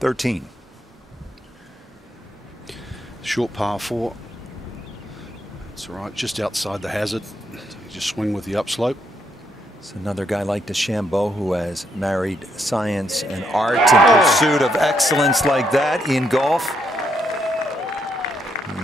13. Short par four. It's all right, just outside the hazard. Just swing with the upslope. It's another guy like DeChambeau who has married science and art in pursuit of excellence like that in golf.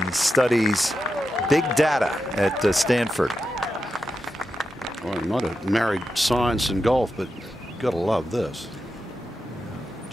He studies big data at uh, Stanford. Well, he might have married science and golf, but you got to love this.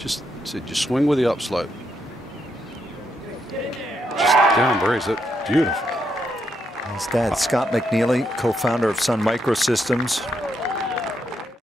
Just said, just swing with the upslope. Just down breeze. it. beautiful. His dad, Scott McNealy, co-founder of Sun Microsystems,